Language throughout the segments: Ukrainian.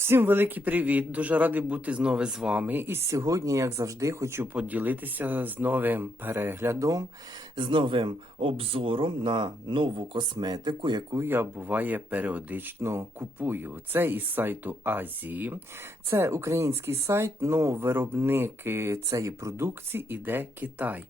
Всім великий привіт! Дуже радий бути знову з вами. І сьогодні, як завжди, хочу поділитися з новим переглядом, з новим обзором на нову косметику, яку я буває періодично купую. Це із сайту Азії. Це український сайт, але виробник е, цієї продукції іде Китай.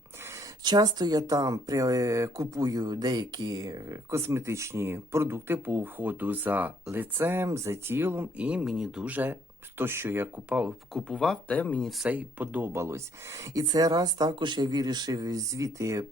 Часто я там при- купую деякі косметичні продукти по уходу за лицем, за тілом, і мені дуже то, що я купав, купував, те мені все й подобалось. І цей раз також я вирішив звідти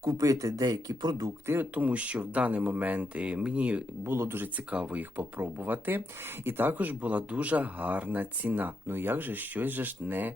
купити деякі продукти, тому що в даний момент е, мені було дуже цікаво їх попробувати. І також була дуже гарна ціна. Ну як же щось же ж не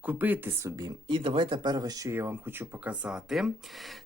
купити собі. І давайте перше, що я вам хочу показати.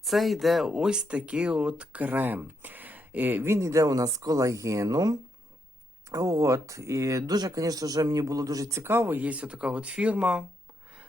Це йде ось такий от крем. Е, Він йде у нас з колагеном. От, і дуже, звісно мені було дуже цікаво. Є така от фірма.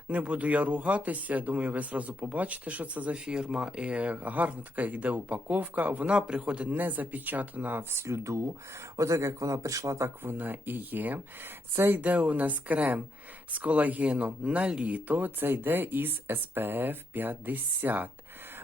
Не буду я ругатися, думаю, ви зразу побачите, що це за фірма. Е, гарна така йде упаковка. Вона приходить не запечатана в слюду. Отак як вона прийшла, так вона і є. Це йде у нас крем з колагеном на літо. Це йде із SPF 50.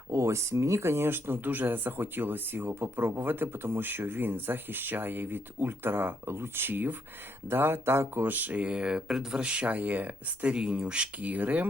Ось, мені, звісно, дуже захотілося його попробувати, тому що він захищає від ультралучів, да, також е, предотвращає старінню шкіри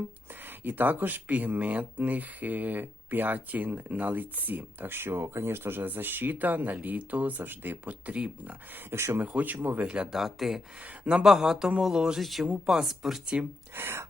і також пігментних е, п'ятін на лиці. Так що, звісно ж, защита на літо завжди потрібна, якщо ми хочемо виглядати набагато моложе, ніж у паспорті.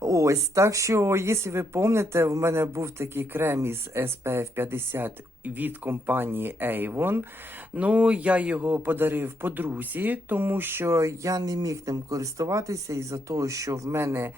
Ось, так що, якщо ви пам'ятаєте, в мене був такий крем із SPF 50 від компанії Avon. Ну, я його подарив подрузі, тому що я не міг ним користуватися із-за того, що в мене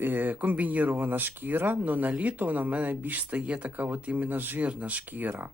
е, комбінірована шкіра, але на літо вона в мене більш стає така от іменно жирна шкіра.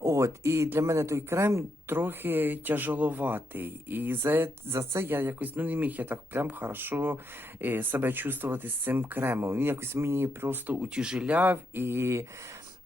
От, і для мене той крем трохи тяжеловатий. І за, за це я якось ну, не міг я так прям хорошо е, себе чувствувати з цим кремом. Він якось мені просто утяжеляв і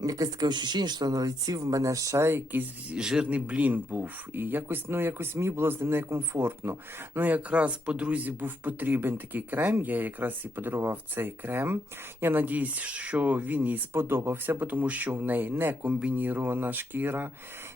якесь таке ощущення, що на лиці в мене ще якийсь жирний блін був. І якось, ну, якось мені було з ним некомфортно. Ну, якраз подрузі був потрібен такий крем, я якраз і подарував цей крем. Я надіюсь, що він їй сподобався, тому що в неї не комбінірована шкіра.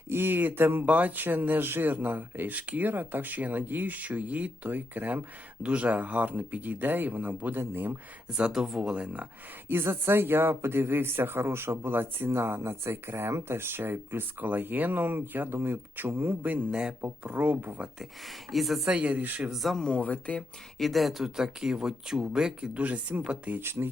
І тим паче не жирна шкіра, так що я надію, що їй той крем дуже гарно підійде і вона буде ним задоволена. І за це я подивився, хороша була ціна на цей крем, та ще й плюс колагеном. Я думаю, чому би не попробувати. І за це я вирішив замовити. Іде тут такий от тюбик, дуже симпатичний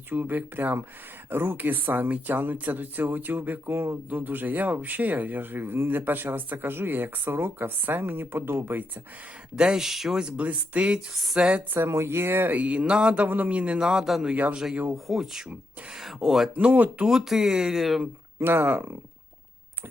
тюбик. Прям руки самі тягнуться до цього тюбику. Ну, дуже я взагалі, я, я не перший раз це кажу, я як сорока, все мені подобається. Де щось блистить, все це моє, і надо воно мені не надо, ну я вже його хочу. От, ну тут і, на.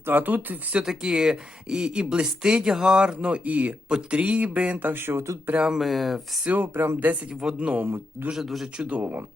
А тут все-таки і, і блистить гарно, і потрібен, так що тут прям е, все прям 10 в одному. Дуже-дуже чудово.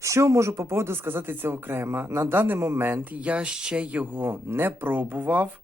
Що можу по поводу сказати цього крема? На даний момент я ще його не пробував.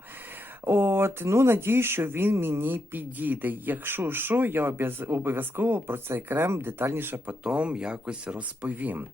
От, ну надію, що він мені підійде. Якщо що, я обов'язково про цей крем детальніше потім якось розповім.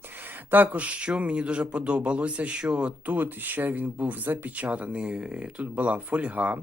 Також, що мені дуже подобалося, що тут ще він був запечатаний, тут була фольга.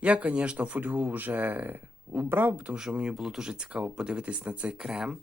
Я, звісно, фольгу вже убрав, тому що мені було дуже цікаво подивитись на цей крем.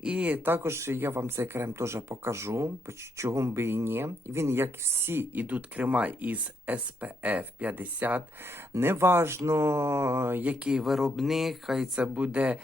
І також я вам цей крем теж покажу, чого б і ні. Він, як всі ідуть крема із SPF 50. Неважно, який виробник, хай це буде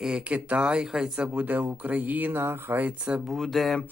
е, Китай, хай це буде Україна, хай це буде.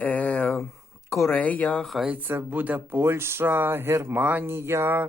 Е, Корея, хай це буде Польща, Германія,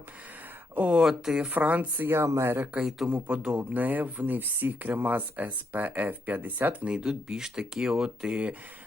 от, Франція, Америка і тому подобне. Вони всі крема з SPF 50, вони йдуть більш такі от.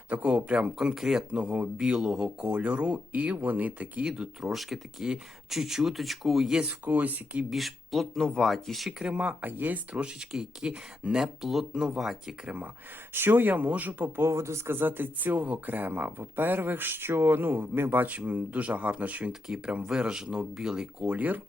Такого прям конкретного білого кольору, і вони такі йдуть трошки такі чуть-чуточку. Є в когось які більш плотноватіші крема, а є трошечки які не плотноваті крема. Що я можу по поводу сказати цього крема? Во-первых, що ну, ми бачимо дуже гарно, що він такий прям виражено білий колір.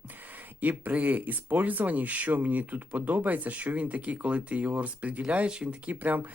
І при іспользуванні, що мені тут подобається, що він такий, коли ти його розподіляєш, він такий прям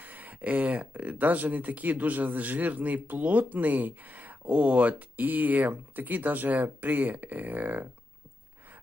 е, даже не такий дуже жирний, плотний. От, і такий даже при е,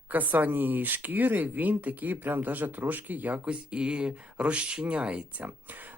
касанні шкіри він такий прям даже трошки якось і розчиняється.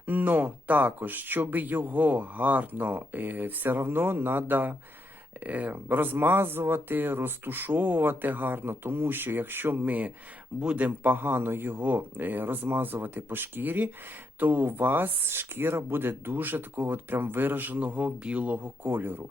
Но також, щоб його гарно е, все одно треба розмазувати, розтушовувати гарно, тому що якщо ми будемо погано його е, розмазувати по шкірі, то у вас шкіра буде дуже такого от прям вираженого білого кольору.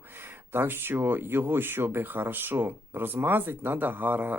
Так що його, щоб хорошо розмазати, треба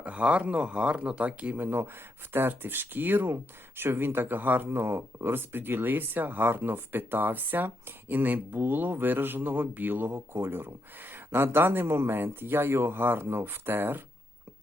гарно, гарно так іменно втерти в шкіру, щоб він так гарно розподілився, гарно впитався і не було вираженого білого кольору. На даний момент я його гарно втер.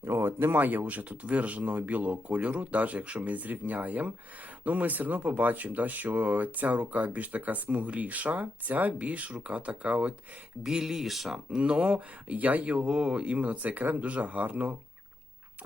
От, Немає вже тут вираженого білого кольору, навіть якщо ми зрівняємо. Ну, ми все одно побачимо, да, що ця рука більш така смугліша, ця більш рука така от біліша. Но я його, іменно цей крем, дуже гарно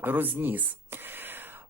розніс.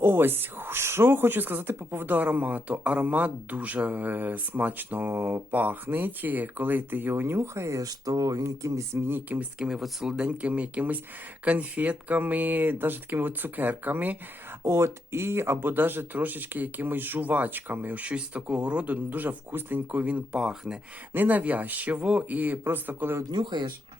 Ось, що хочу сказати по поводу аромату. Аромат дуже е, смачно пахне. Коли ти його нюхаєш, то він якимись мені якимись такими от солоденькими, якимись конфетками, навіть такими от цукерками. От, і або навіть трошечки якимись жувачками, щось такого роду, ну дуже вкусненько він пахне. Ненавязчиво, і просто коли от нюхаєш,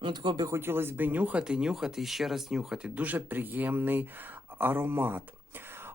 ну такого би хотілося б нюхати, нюхати і ще раз нюхати. Дуже приємний аромат.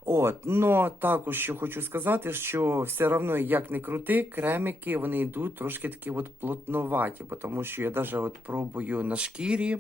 От, но також що хочу сказати, що все одно, як не крути, кремики вони йдуть трошки такі от плотноваті, тому що я навіть от пробую на шкірі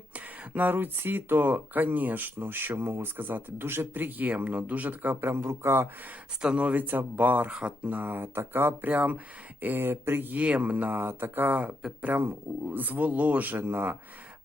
на руці, то, звісно, що можу сказати, дуже приємно, дуже така прям рука становиться бархатна, така прям е, приємна, така прям зволожена,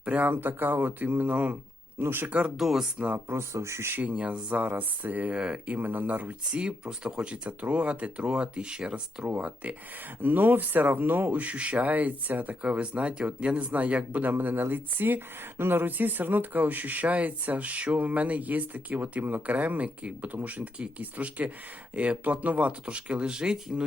прям така от іменно ну, шикардосна просто ощущення зараз е, іменно на руці. Просто хочеться трогати, трогати і ще раз трогати. Но все одно ощущається така, ви знаєте, от я не знаю, як буде в мене на лиці, але на руці все одно така ощущається, що в мене є такі от іменно кремики, бо тому що він такий якийсь трошки е, плотновато трошки лежить. Ну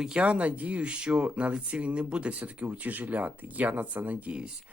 я надію, що на лиці він не буде все-таки утяжеляти. Я на це надіюсь.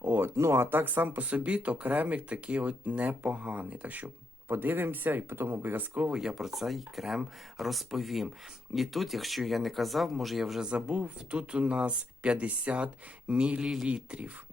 От. Ну, а так сам по собі, то кремик такий от непоганий. Так що подивимося, і потім обов'язково я про цей крем розповім. І тут, якщо я не казав, може я вже забув, тут у нас 50 мл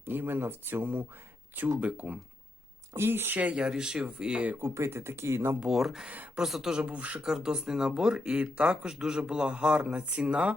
іменно в цьому тюбику. І ще я вирішив купити такий набор. Просто теж був шикардосний набор, і також дуже була гарна ціна.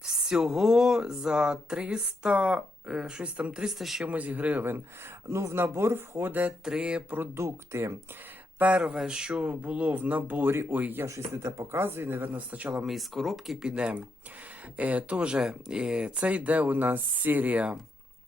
Всього за 300, е, щось там 300 чимось гривень. Ну, в набор входить три продукти. Перше, що було в наборі, ой, я щось не те показую, напевно, спочатку ми із коробки підемо. Е, Тоже, е, це йде у нас серія,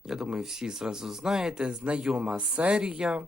я думаю, всі зразу знаєте, знайома серія.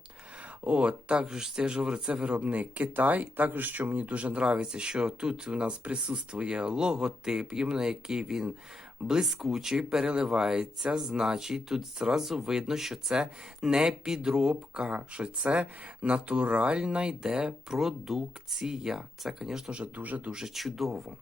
От, також це я ж говорю, це виробник Китай. Також, що мені дуже подобається, що тут у нас присутствує логотип, іменно який він блискучий, переливається. Значить, тут зразу видно, що це не підробка, що це натуральна йде продукція. Це, звісно дуже-дуже чудово.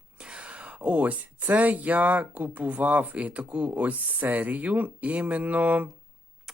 Ось, це я купував і таку ось серію іменно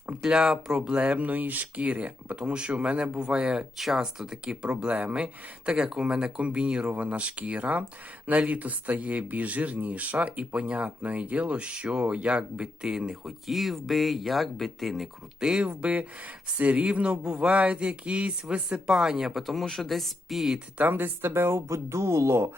для проблемної шкіри, тому що у мене буває часто такі проблеми, так як у мене комбінірована шкіра, на літо стає більш жирніша, і, понятне діло, що як би ти не хотів би, як би ти не крутив би, все рівно бувають якісь висипання, тому що десь піт, там десь тебе обдуло.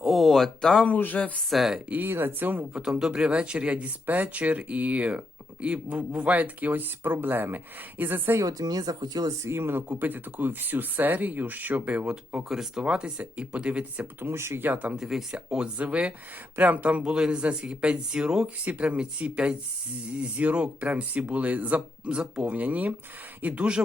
О, там уже все. І на цьому потім добрий вечір, я диспетчер і і бувають такі ось проблеми. І за це от мені захотілося іменно купити таку всю серію, щоб от покористуватися і подивитися, тому що я там дивився отзиви. Прям там було, я не знаю, скільки 5 зірок, всі прям ці 5 зірок, прям всі були заповнені. І дуже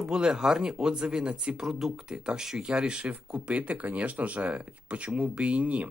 були гарні отзиви на ці продукти. Так що я вирішив купити, звісно ж, чому би і ні.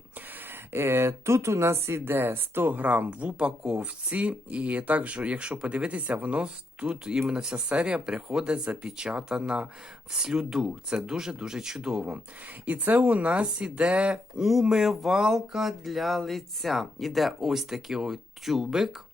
Е, Тут у нас іде 100 грам в упаковці, і також, якщо подивитися, воно тут іменно вся серія приходить запечатана в слюду. Це дуже-дуже чудово. І це у нас іде умивалка для лиця. Іде ось такий ось тюбик.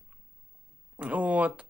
От.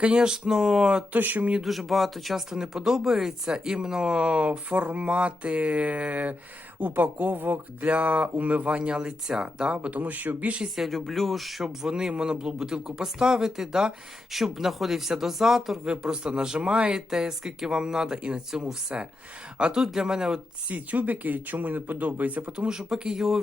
Звісно, то, що мені дуже багато часто не подобається, іменно формати упаковок для умивання лиця. Да? Бо тому що більшість я люблю, щоб вони можна бутилку поставити, да? щоб знаходився дозатор, ви просто нажимаєте, скільки вам треба, і на цьому все. А тут для мене ці тюбики чому не подобаються? Тому що поки його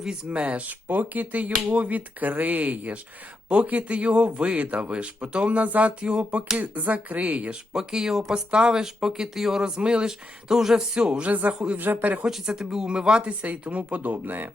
візьмеш, поки ти його відкриєш, поки ти його видавиш, потім назад його поки закриєш, поки його поставиш, поки ти його розмилиш, то вже все, вже, заху- вже перехочеться тобі умиватися і тому подобне.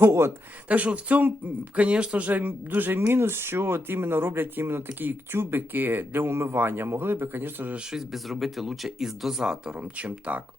От. Так що в цьому, звісно, дуже мінус, що от іменно роблять іменно такі тюбики для умивання. Могли би, звісно щось би зробити лучше із дозатором, чим так.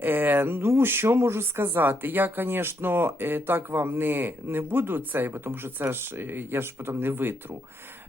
Е, ну, що можу сказати? Я, звісно, е, так вам не, не буду цей, тому що це ж е, я ж потім не витру.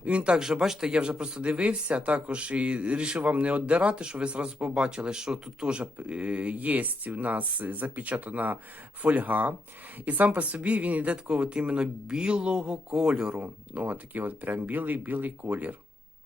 Він також, бачите, я вже просто дивився, також і вирішив вам не віддирати, щоб ви зразу побачили, що тут теж е, є у нас запечатана фольга. І сам по собі він йде такого от іменно білого кольору. О, такий от прям білий-білий колір.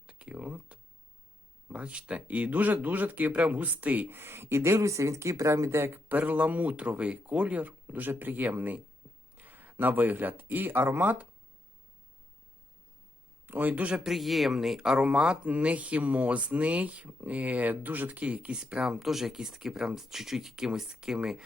Такий от. Бачите? І дуже-дуже такий прям густий. І дивлюся, він такий прям іде як перламутровий колір, дуже приємний на вигляд. І аромат. Ой, дуже приємний аромат, не хімозний, е, дуже такий якийсь прям, теж якийсь такий прям чуть-чуть якимось такими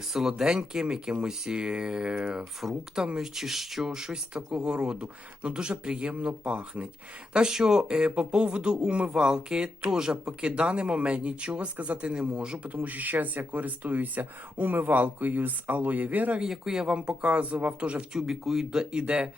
солоденьким, якимось е, фруктами чи що, щось такого роду. Ну, дуже приємно пахнеть. Так що е, по поводу умивалки, теж поки даний момент нічого сказати не можу, тому що зараз я користуюся умивалкою з алоє вера, яку я вам показував, теж в тюбіку іде.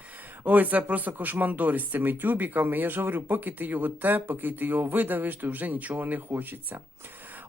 Ой, це просто кошмандор з цими тюбіками. Я ж говорю, поки ти його те, поки ти його видавиш, то вже нічого не хочеться.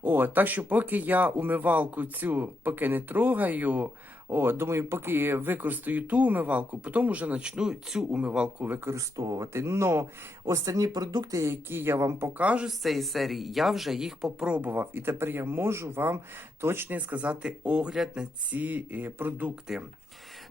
О, так що поки я умивалку цю поки не трогаю, о, думаю, поки використаю ту умивалку, потім вже почну цю умивалку використовувати. Но останні продукти, які я вам покажу з цієї серії, я вже їх попробував. І тепер я можу вам точно сказати огляд на ці е, продукти.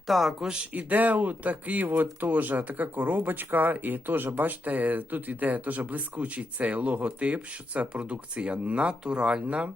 Також іде такий от теж така коробочка, і теж, бачите, тут іде теж блискучий цей логотип, що це продукція натуральна.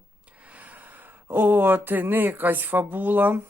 От, не якась фабула.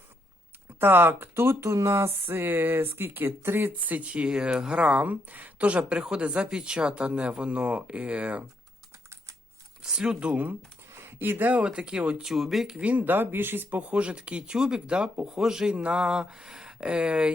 Так, тут у нас е, скільки? 30 грам. Теж приходить запечатане воно е, в слюду. Іде отакий от тюбик. Він, да, більшість похожий такий тюбик, да, похожий на, е,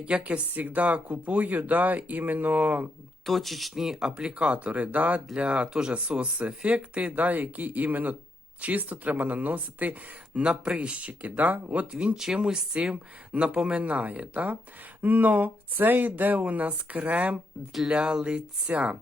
як я завжди купую, да, іменно точечні аплікатори, да, для теж сос-ефекти, да, які іменно чисто треба наносити на прищики. Да? От він чимось цим напоминає. Да? Но це йде у нас крем для лиця.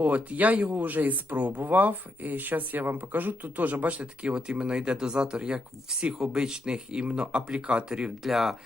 От, я його вже і спробував. І зараз я вам покажу. Тут теж, бачите, такий от іменно йде дозатор, як всіх обичних іменно аплікаторів для,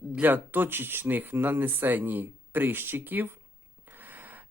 для точечних нанесень прищиків.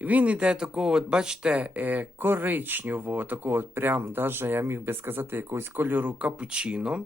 Він іде такого, от, бачите, е, коричневого, такого, от прям, даже, я міг би сказати, якогось кольору капучино.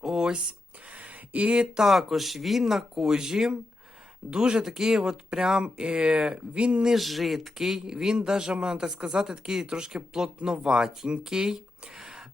Ось. І також він на кожі дуже такий, от прям, е, він не жидкий, він даже, можна так сказати, такий трошки плотноватенький.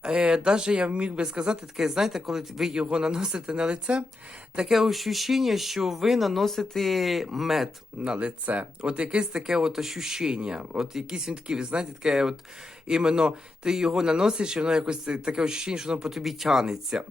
Е, даже я міг би сказати, таке, знаєте, коли ви його наносите на лице, таке ощущення, що ви наносите мед на лице. От якесь таке от ощущення. От якийсь він такий, ви знаєте, таке от іменно ти його наносиш, і воно якось таке ощущення, що воно по тобі тянеться.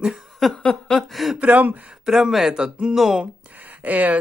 прям, прям этот. Но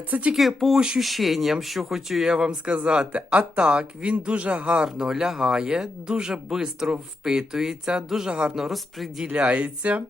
Це тільки по ощущенням, що хочу я вам сказати. А так, він дуже гарно лягає, дуже швидко впитується, дуже гарно розподіляється.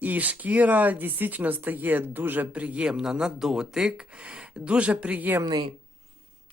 І шкіра дійсно стає дуже приємна на дотик, дуже приємний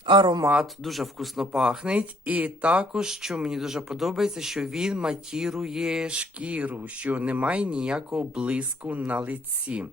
Аромат дуже вкусно пахнеть. І також, що мені дуже подобається, що він матірує шкіру, що немає ніякого блиску на лиці.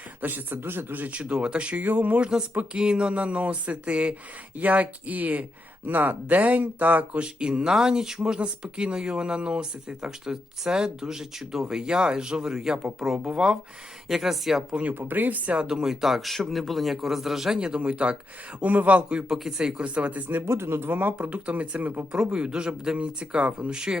Так що це дуже-дуже чудово. Так що його можна спокійно наносити, як і на день, також і на ніч можна спокійно його наносити. Так що це дуже чудово. Я ж говорю, я попробував. Якраз я повню побрився. Думаю, так, щоб не було ніякого роздраження, думаю, так, умивалкою, поки цією користуватись не буду. Ну, двома продуктами цими попробую. Дуже буде мені цікаво. Ну, що я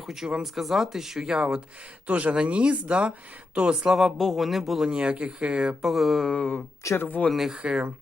хочу вам сказати, що я от теж наніс, да, то слава Богу, не було ніяких е, е, червоних. е,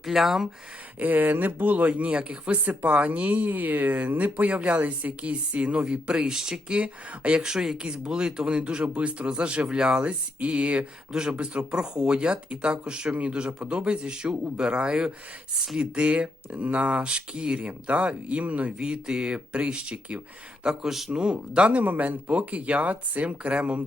Плям, е, не було ніяких висипань, е, не появлялися якісь нові прищики. А якщо якісь були, то вони дуже швидко заживлялись і дуже швидко проходять. І також, що мені дуже подобається, що убираю сліди на шкірі, да, іменно від е, прищиків. Також, ну, в даний момент, поки я цим кремом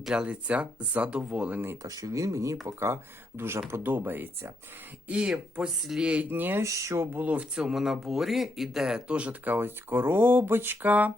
для лиця задоволений, так що він мені поки дуже подобається. І останнє, що було в цьому наборі, іде теж така ось коробочка.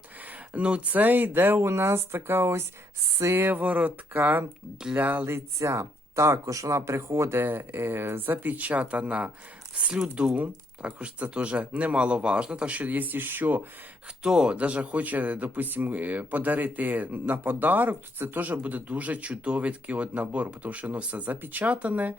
Ну, це йде у нас така ось сиворотка для лиця. Також вона приходить е, запечатана в слюду. Також це теж немаловажно. Так що, якщо що, хто даже хоче, допустим, е, подарити на подарок, то це теж буде дуже чудовий такий от набор, тому що воно все запечатане,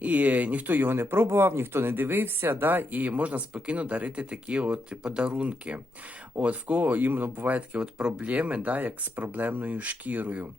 і ніхто його не пробував, ніхто не дивився, да, і можна спокійно дарити такі от подарунки. От, в кого іменно бувають такі от проблеми, да, як з проблемною шкірою.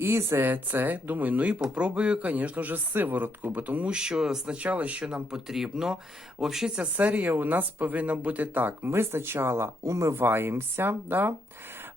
І за це, думаю, ну і попробую, звісно ж, сиворотку, бо тому що спочатку, що нам потрібно, взагалі ця серія у нас повинна бути так. Ми спочатку умиваємося, да?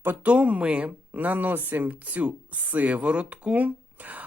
потім ми наносимо цю сиворотку,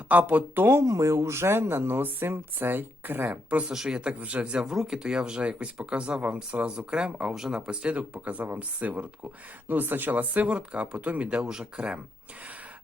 а потім ми вже наносимо цей крем. Просто що я так вже взяв в руки, то я вже якось показав вам сразу крем, а вже напослідок показав вам сиворотку. Ну, спочатку сиворотка, а потім іде вже крем.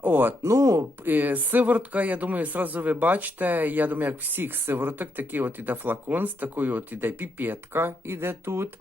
От, ну, сиворотка, я думаю, сразу ви бачите, я думаю, як всіх сивороток, такий от іде флакон, з такою от іде піпетка, іде тут.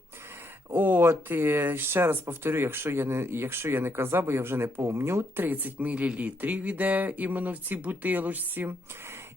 От, ще раз повторю, якщо я не, якщо я не казав, бо я вже не помню, 30 мл іде іменно в цій бутилочці.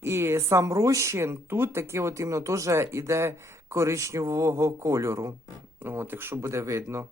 І сам розчин тут такий от іменно теж іде коричневого кольору. От, якщо буде видно.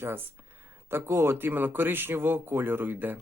Зараз такого от іменно коричневого кольору йде.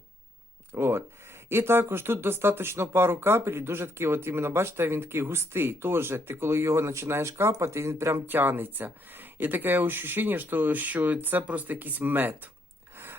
От. І також тут достатньо пару капель, дуже такий, от іменно, бачите, він такий густий. Теж ти коли його починаєш капати, він прям тянеться. І таке ощущення, що, що це просто якийсь мед.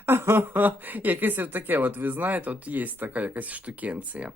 Якесь таке, от ви знаєте, от є така якась штукенція.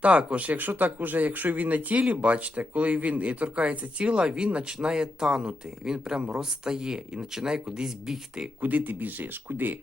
Також, якщо так уже, якщо він на тілі, бачите, коли він торкається тіла, він починає танути. Він прям розстає і починає кудись бігти. Куди ти біжиш? Куди?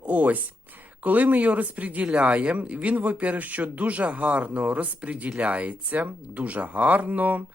Ось. Коли ми його розподіляємо, він, во-первых, що дуже гарно розподіляється, дуже гарно.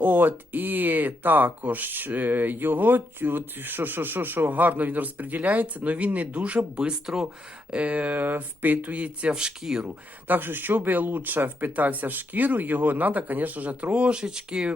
От, і також е, його, от, що, що, що, що гарно він розподіляється, але він не дуже швидко е, впитується в шкіру. Так що, щоб лучше впитався в шкіру, його треба, звісно трошечки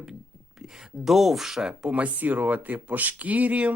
довше помасірувати по шкірі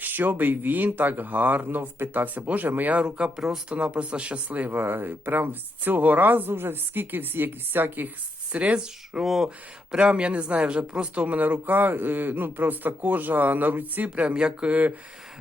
щоб він так гарно впитався. Боже, моя рука просто-напросто щаслива. Прям цього разу вже скільки всі- всяких средств, що прям я не знаю, вже просто у мене рука, е, ну просто кожа на руці, прям як е,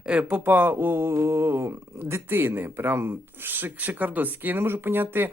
е, попа у дитини. Прям шик- шикардос. Я не можу поняти.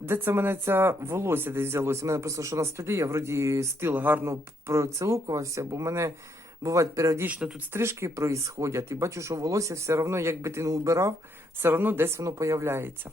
Де це в мене ця волосся десь взялося? У мене просто що на столі, я вроді стил гарно процілукувався, бо в мене бувають періодично тут стрижки проїсходять, і бачу, що волосся все одно, як би ти не убирав, все одно десь воно появляється.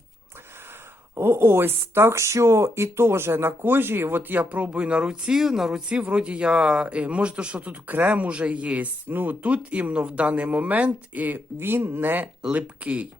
Ось, так що і теж на кожі, от я пробую на руці, на руці вроді я, е, може то, що тут крем уже є, ну тут іменно в даний момент е, він не липкий.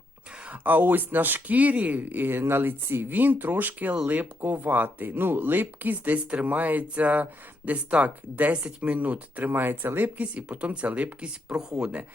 А ось на шкірі, е, на лиці, він трошки липковатий. Ну, липкість десь тримається десь так, 10 минут тримається липкість, і потім ця липкість проходить.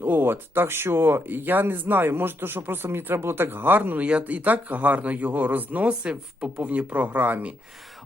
От, так що я не знаю, може, то, що просто мені треба було так гарно, я і так гарно його розносив по повній програмі.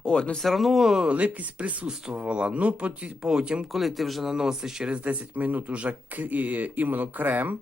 От, ну все одно липкість присутствувала. Ну, потім, коли ти вже наносиш через 10 минут уже іменно крем,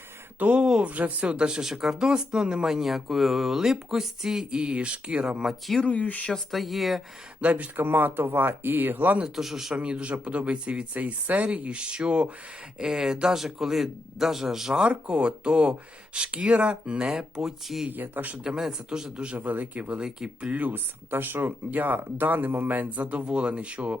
то вже все далі шикардосно, немає ніякої липкості, і шкіра матіруюча стає, да, така матова. І головне, то, що, що мені дуже подобається від цієї серії, що е, даже коли даже жарко, то шкіра не потіє. Так що для мене це теж дуже великий великий плюс. Так що я в даний момент задоволений, що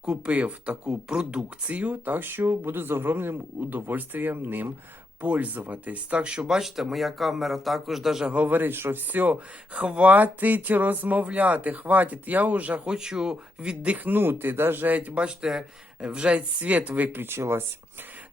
купив таку продукцію, так що буду з огромним удовольствием ним пользуватись. Так що, бачите, моя камера також даже говорить, що все, хватить розмовляти, хватить. Я вже хочу віддихнути. Даже, бачите, вже світ виключилось.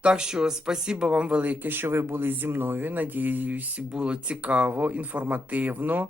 Так що спасибо вам велике, що ви були зі мною. Надіюсь, було цікаво, інформативно.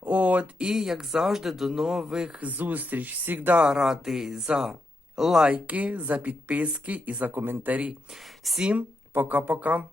От, і як завжди, до нових зустріч. Всігда радий за лайки, за підписки і за коментарі. Всім пока-пока.